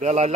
de la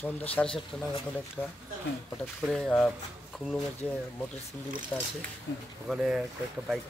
সন্ধ্যা সাড়ে সাতটা নাগাদ একটা হঠাৎ করে খুমলুমের যে মোটর সিন্ডিকেটটা আছে ওখানে কয়েকটা বাইক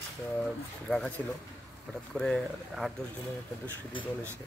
রাখা ছিল হঠাৎ করে আট দশ জনের একটা দুষ্কৃতী দল এসে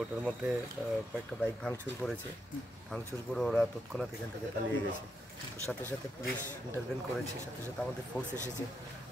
ওটার মধ্যে কয়েকটা বাইক ভাঙচুর করেছে। ভাঙচুর করে ওরা তৎক্ষণাৎ এখান থেকে পালিয়ে গেছে। তো সাথে সাথে পুলিশ ইন্টারভেন করেছে সাথে সাথে আমাদের ফোর্স এসেছে।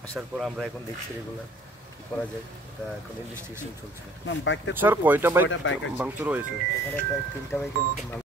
আসার পর আমরা এখন দেখছি রেগুলার কী করা যায় এটা এখন ইনভেস্টিগেশন চলছে। স্যার কয়টা বাইক ভাঙচুর হয়েছে? এখানে প্রায় তিনটা বাইকের মতো